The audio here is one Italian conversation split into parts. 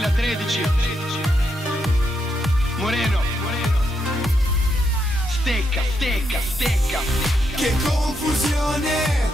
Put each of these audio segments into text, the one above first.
13 Moreno. Stecca, stecca, stecca. Che confusione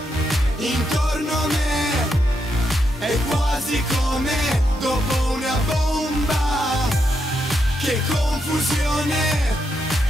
intorno a me. È quasi come dopo una bomba. Che confusione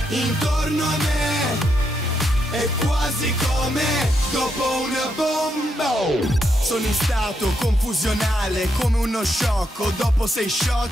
intorno a me. È quasi come dopo una bomba Sono in stato confusionale come uno sciocco. Dopo sei shot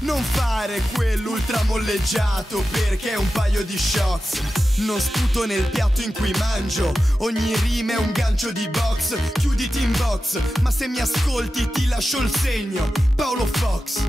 Non fare quell'ultramolleggiato perché è un paio di shots. Non sputo nel piatto in cui mangio Ogni rima è un gancio di box. Chiuditi in box Ma se mi ascolti ti lascio il segno. Paolo Fox.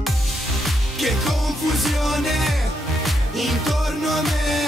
Che confusione intorno a me.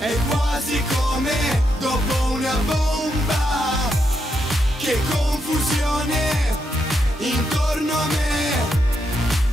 È quasi come dopo una bomba. Che confusione intorno a me.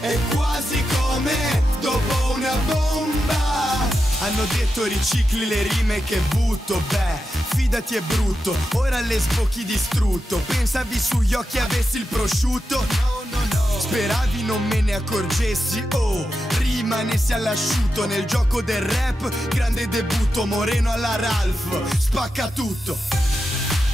È quasi come dopo una bomba. Hanno detto ricicli le rime che butto. Beh, fidati è brutto. Ora le sbocchi distrutto. Pensavi sugli occhi avessi il prosciutto? No, no, no. Speravi non me ne accorgessi. Oh, rimanessi all'asciutto. Nel gioco del rap Grande debutto. Moreno alla Ralph. Spacca tutto.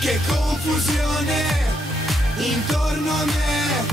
Che confusione Intorno a me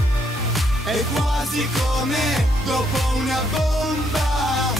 È quasi come dopo una bomba.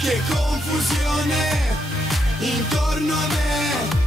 Che confusione. Intorno a me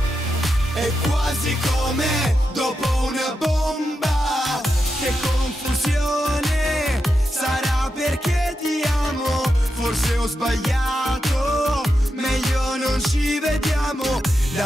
è quasi come dopo una bomba. Che confusione Sarà perché ti amo? Forse ho sbagliato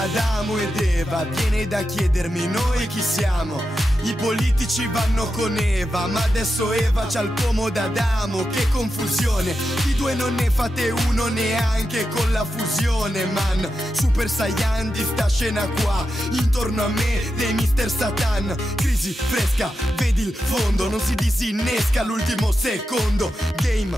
Adamo ed Eva Viene da chiedermi noi chi siamo. I politici vanno con Eva Ma adesso Eva c'ha il pomo d'Adamo Che confusione. Di due non ne fate uno neanche con la fusione Man. Super Saiyan di sta scena qua Intorno a me dei Mr. Satan. Crisi fresca Vedi il fondo Non si disinnesca l'ultimo secondo. Game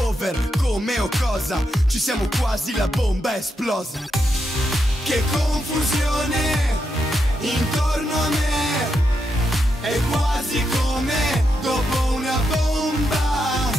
over come o cosa? Ci siamo quasi la bomba è esplosa Che confusione Intorno a me. È quasi come dopo una bomba.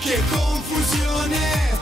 Che confusione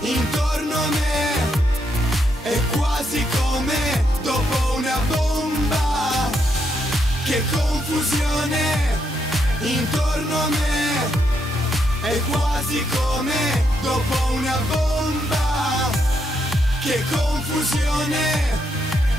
intorno a me. È quasi come dopo una bomba. Che confusione intorno a me. È quasi come dopo una bomba Che confusione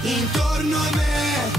intorno a me.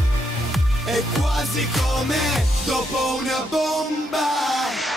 È quasi come dopo una bomba